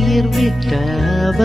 உயிர் விட்டவ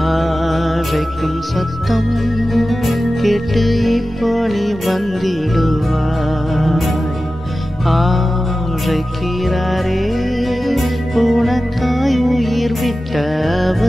அழைக்கும் சத்தம் கேட்டு இப்போ நீ வந்திடுவாய். அழைக்கிறாரே உனக்காய் உயிர் விட்டவ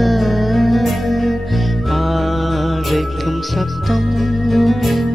அழைக்கும் சத்தம்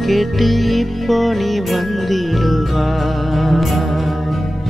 கேட்டு இப்போ நீ வந்திடுவாய்.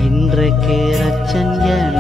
இன்றைக்கே ரச்சன் என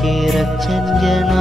இன்றைக்கே ரச்சன்யனா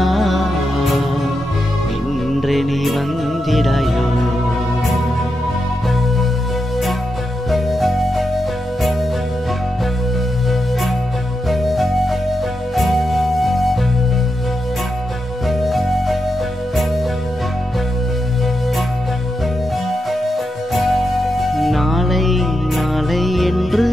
இன்றே நீ வந்திடாயோ?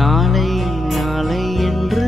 நாளை நாளை என்று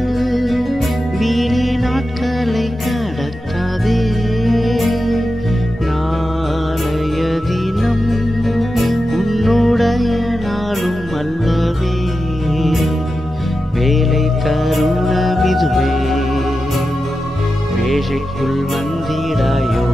வீணே நாட்களை கடத்தாதே. நாளைய தினம் உன்னுடைய நாளும் அல்லவே. வேலை தருணம் இதுவே வேஷைக்குள் வந்திடாயோ.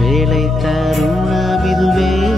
வேலை தருணம் இதுவே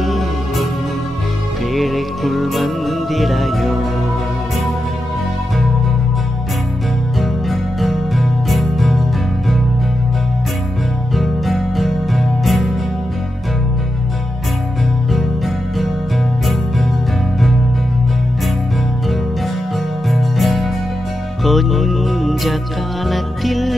கொஞ்ச காலத்தில்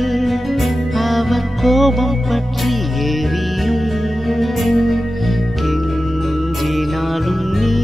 அவர் கோபம் பற்றி எரியும் கெஞ்சினாலும் நீ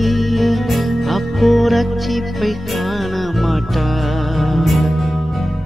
அப்போ ரட்சிப்பை காண மாட்டார்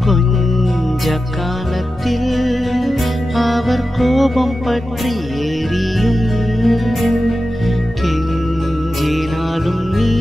கொஞ்ச காலத்தில் அவர் கோபம் பற்றி எரியும் கெஞ்சினாலும் நீ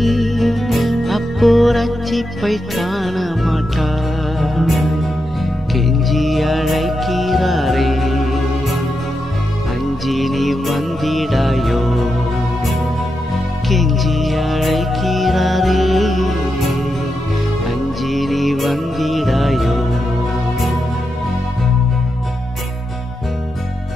அப்போ ரட்சிப்பை காண அழைக்கிறாரே. அஞ்சினி வந்திட